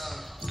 sound.